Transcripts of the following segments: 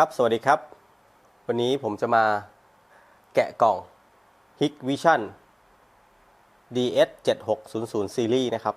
ครับ สวัสดีครับ วันนี้ผมจะมาแกะกล่อง Hikvision DS 7600 Series นะครับ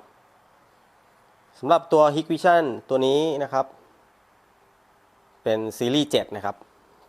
สำหรับตัว Hikvision ตัวนี้นะครับ เป็นซีรีส์ 7 นะครับ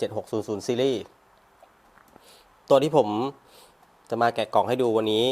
7600 Series ตัวที่ผมจะมาแกะกล่องให้ดูวันนี้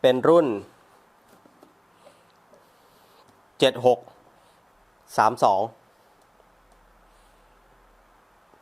เป็นรุ่น 7632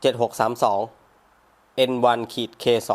7632 N1 ขีด K2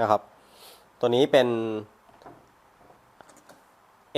นะครับ ตัวนี้เป็น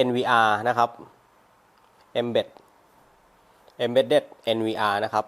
NVR นะครับ Embed Embedded NVR นะครับ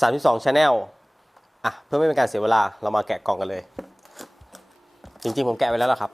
32 Channel อะ เพื่อไม่เป็นการเสียเวลา เรามาแกะกล่องกันเลย จริงๆ ผมแกะไปแล้วล่ะครับ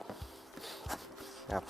นะครับ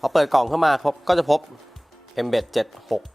พอเปิดกล่องเข้ามาพบก็จะพบ Embed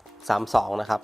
7632 นะครับ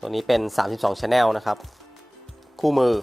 ตัวนี้เป็น 32 Channel นะครับ คู่มือ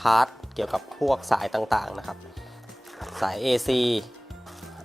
พาร์ทเกี่ยวกับพวกสายต่างๆนะครับ สาย AC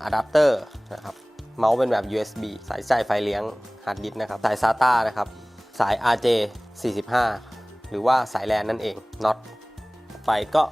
อะแดปเตอร์นะครับ เมาส์เป็นแบบ USB สายจ่ายไฟเลี้ยงฮาร์ดดิสก์นะครับ สาย SATA นะครับ สาย RJ 45 หรือว่าสายแลนนั่นเองน็อตไปก็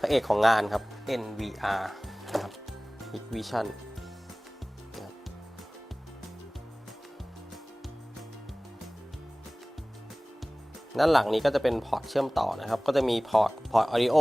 พระเอกของงานครับ NVR นะครับ Vision ด้านหลังนี้ก็จะเป็นพอร์ตเชื่อมต่อนะครับ ก็จะมีพอร์ตพอร์ต audio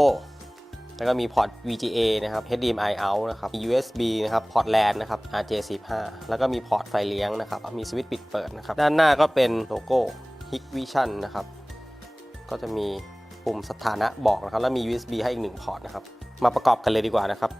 แล้วก็มีพอร์ต VGA นะครับ HDMI out นะครับ USB นะครับพอร์ต LAN นะครับ RJ45 แล้วก็มีพอร์ตไฟเลี้ยงนะครับ มีสวิตช์ปิดเปิดนะครับ ด้านหน้าก็เป็นโลโก้ Hikvision นะครับ ก็จะมีปุ่มสถานะบอกนะครับ แล้วมี USB ให้อีกหนึ่งพอร์ตนะครับ มาประกอบกันเลยดีกว่านะครับ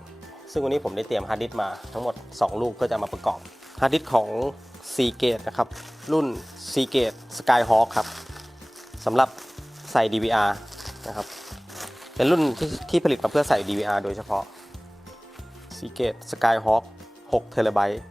ซึ่งวันนี้ผมได้เตรียมฮาร์ดดิสก์มาทั้งหมด 2 ลูกเพื่อจะมาประกอบฮาร์ดดิสก์ของ Seagate นะครับ รุ่น Seagate Skyhawk ครับ สำหรับใส่ DVR นะครับ เป็นรุ่นที่ที่ผลิตมาเพื่อใส่ DVR โดยเฉพาะ Seagate Skyhawk 6เทราไบต์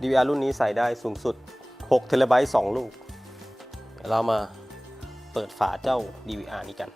DVR รุ่นนี้ใส่ได้สูงสุด6เทราไบต์2ลูกเดี๋ยวเรามาเปิดฝาเจ้า DVR นี้กัน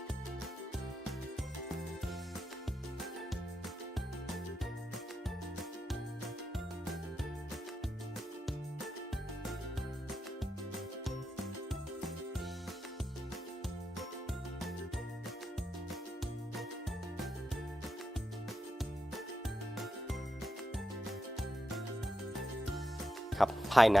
ครับภายใน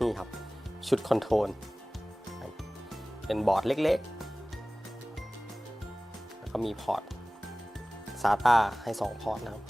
นี่ครับชุดคอนโทรลเป็นบอร์ดเล็กๆ แล้วก็มีพอร์ต SATA ให้ 2 พอร์ตนะครับ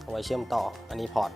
เอาไว้เชื่อมต่ออันนี้พอร์ต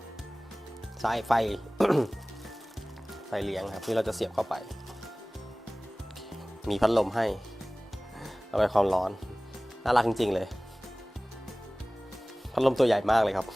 สายไฟ ไฟเลี้ยงครับ ที่เราจะเสียบเข้าไป มีพัดลมให้ระบายความร้อน น่ารักจริง ๆ เลย พัดลมตัวใหญ่มากเลยครับ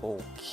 โอเค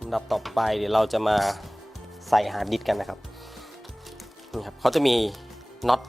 ลำดับต่อไปเดี๋ยวเราจะมาใส่ฮาร์ดดิสกันนะครับนี่ครับเขาจะมีน็อต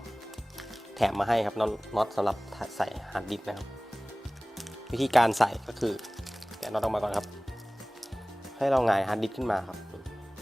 แถมมาให้ครับน็อตน็อตสำหรับใส่ฮาร์ดดิสนะครับ วิธีการใส่ก็คือแกะน็อตออกมาก่อนครับ ให้เราหงายฮาร์ดดิสขึ้นมาครับ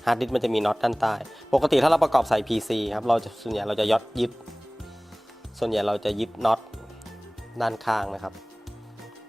ฮาร์ดดิสมันจะมีน็อตด้านใต้ ปกติถ้าเราประกอบใส่ PC ครับเราจะส่วนใหญ่เราจะยดยึด ส่วนใหญ่เราจะยึดน็อตด้านข้างนะครับ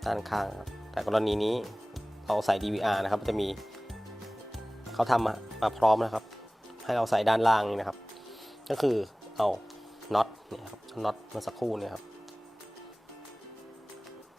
ด้านข้างครับ แต่กรณีนี้เราใส่ DVR นะครับจะมีเขาทำมามาพร้อมนะครับ ให้เราใส่ด้านล่างนี่นะครับ ก็คือเอาน็อตเนี่ยครับน็อตมื่อสักครู่เนี่ยครับ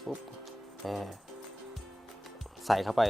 ปุ๊บใส่เข้าไป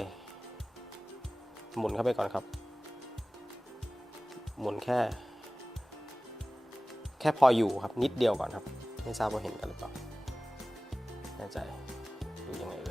หมุนเข้าไปก่อนครับ หมุนแค่ แค่พออยู่ครับนิดเดียวก่อนครับ ไม่ทราบว่าเห็นกันหรือเปล่าแน่ใจดูยังไง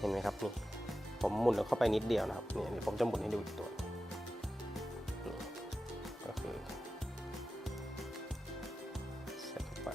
เห็นไหมครับนี่ผมหมุนเข้าไปนิดเดียวนะครับนี่ผมจะหมุนให้ดูอีกตัวก็คือใส่เข้าไป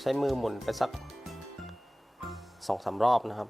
ใช้มือหมุนไปสักสองสามรอบนะครับ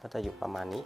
ก็จะอยู่ประมาณนี้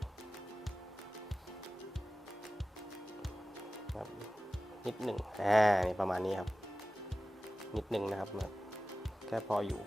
ครับนิดหนึ่งอ่านี่ประมาณนี้ครับ นิดหนึ่งนะครับ แค่พออยู่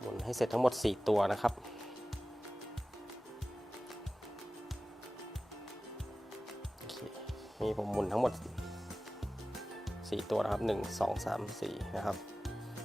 หมุนให้เสร็จทั้งหมด 4 ตัวนะครับ มีผมหมุนทั้งหมด 4 ตัวนะครับ 1 2 3 4 นะครับ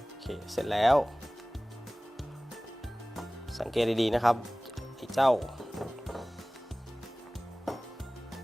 โอเค เสร็จแล้ว สังเกตดีๆนะครับไอ้เจ้า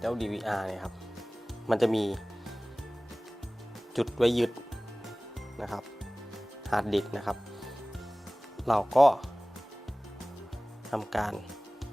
เจ้า DVR เนี่ยครับ มันจะมีจุดไว้ยึดนะครับ ฮาร์ดดิสก์นะครับ เราก็ทำการ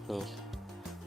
นี่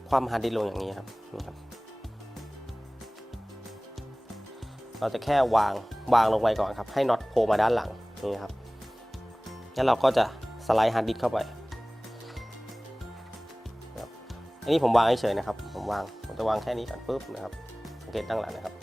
คว่ำฮาร์ดดิสก์ลงอย่างนี้ครับนี่ครับ เราจะแค่วางวางลงไปก่อนครับ ให้น็อตโผล่มาด้านหลังนี่ครับแล้วเราก็จะสไลด์ฮาร์ดดิสก์เข้าไปครับอันนี้ผมวางเฉยๆนะครับ ผมวาง ผมจะวางแค่นี้ก่อนปุ๊บนะครับ สังเกตด้านหลังนะครับ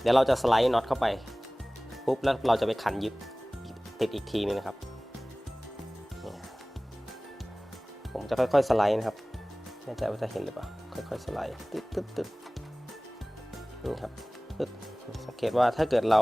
เดี๋ยวเราจะสไลด์น็อตเข้าไปปุ๊บแล้วเราจะไปขันยึดติดอีกทีนึงนะครับ ผมจะค่อยๆสไลด์นะครับแน่ใจว่าจะเห็นหรือเปล่าค่อยๆสไลด์ตึ๊ดตึ๊ดตึ๊ดนี่ครับตึ๊ดสังเกตว่าถ้าเกิดเรา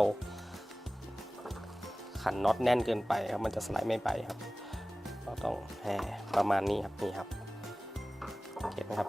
ขันน็อตแน่นเกินไปครับมันจะสไลด์ไม่ไปครับ เราต้องแหประมาณนี้ครับนี่ครับเห็นไหมครับ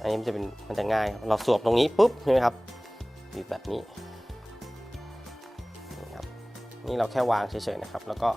อันนี้มันจะเป็นมันจะง่ายครับเราสวมตรงนี้ปุ๊บใช่ไหมครับบีบแบบนี้นี่ครับนี่เราแค่วางเฉยๆนะครับ แล้วก็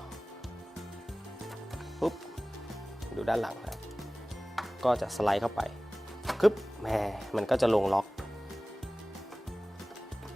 ดูด้านหลังนะครับก็จะสไลด์เข้าไปคึบแหมมันก็จะลงล็อก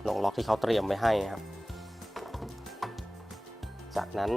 ลงล็อกที่เขาเตรียมไว้ให้นะครับ จากนั้น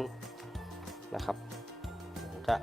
นะครับจะ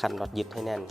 ขันน็อตยึดให้แน่น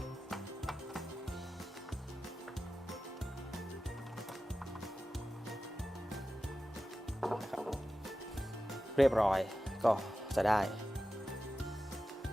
เรียบร้อยก็จะได้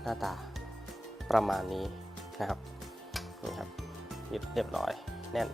หน้าตาประมาณนี้นะครับนี่ครับยึดเรียบร้อยแน่น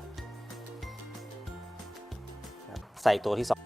ใส่ตัวที่สอง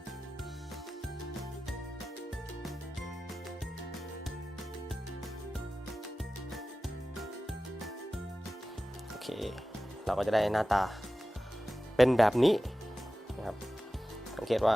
โอเค เราก็จะได้หน้าตาเป็นแบบนี้นะครับสังเกตว่า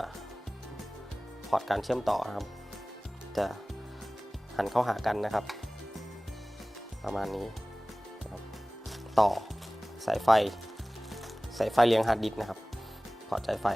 พอร์ตการเชื่อมต่อนะครับ จะหันเข้าหากันนะครับ ประมาณนี้ ต่อสายไฟ สายไฟเลี้ยงฮาร์ดดิสก์นะครับพอร์ตสายไฟ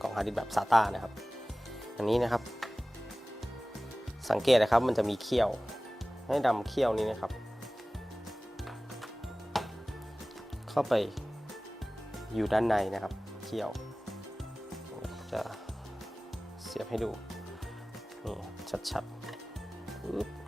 กล่องฮาร์ดดิสก์แบบ SATA นะครับ อันนี้นะครับ สังเกตนะครับมันจะมีเขี้ยว ให้ดำเขี้ยวนี้นะครับ เข้าไปอยู่ด้านในนะครับเขี้ยว จะเสียบให้ดูนี่ชัดๆ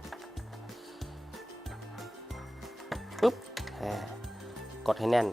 กดให้แน่น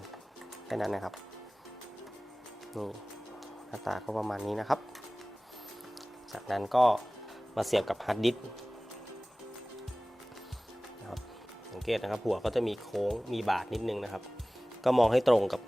แค่นั้นนะครับนี่หน้าตาก็ประมาณนี้นะครับ จากนั้นก็มาเสียบกับฮาร์ดดิสก์นะครับสังเกตนะครับหัวก็จะมีโค้งมีบาดนิดนึงนะครับ ก็มองให้ตรงกับ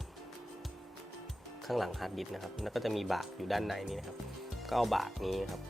ข้างหลังฮาร์ดดิสก์นะครับ แล้วก็จะมีบาดอยู่ด้านในนี้นะครับ ก็เอาบาทนี้นครับ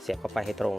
เสียบเข้าไปให้ตรง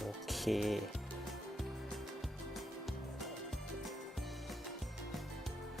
โอเค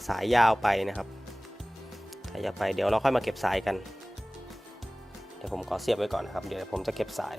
สายยาวไปนะครับ สายยาวไปเดี๋ยวเราค่อยมาเก็บสายกัน เดี๋ยวผมขอเสียบไว้ก่อนนะครับ เดี๋ยวผมจะเก็บสาย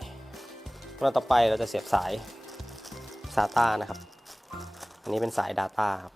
ขั้นตอนต่อไปเราจะเสียบสาย SATA นะครับ อันนี้เป็นสาย Data ครับ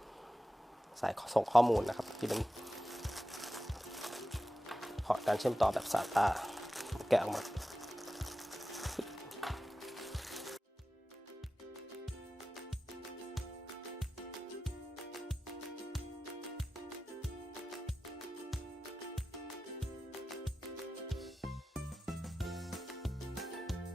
สายส่งข้อมูลนะครับที่เป็นพอร์ตการเชื่อมต่อแบบ SATA แกะออกมา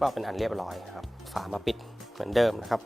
ก็เป็นอันเรียบร้อยนะครับ ฝามาปิดเหมือนเดิมนะครับ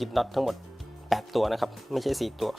ยึดน็อตทั้งหมด 8 ตัวนะครับ ไม่ใช่ 4 ตัว